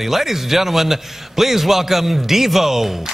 Ladies and gentlemen, please welcome Devo.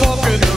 walking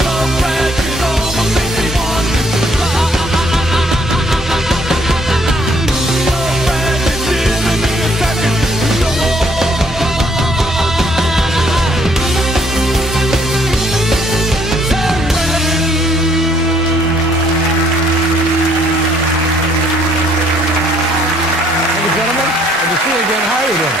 How are you doing?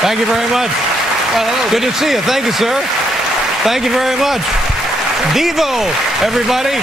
Thank you very much. Well, hello. Good to see you. Thank you, sir. Thank you very much. Devo, everybody.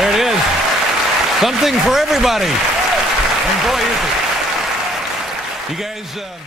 There it is. Something for everybody. And boy, is it. You guys. Uh